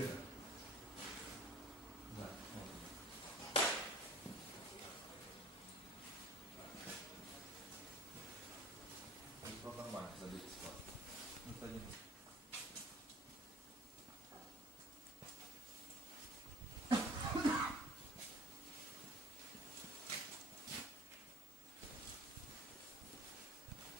Yeah.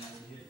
And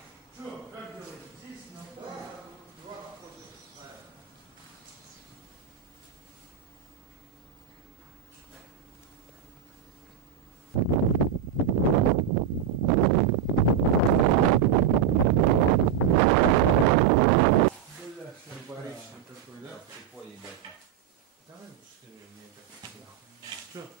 Sure.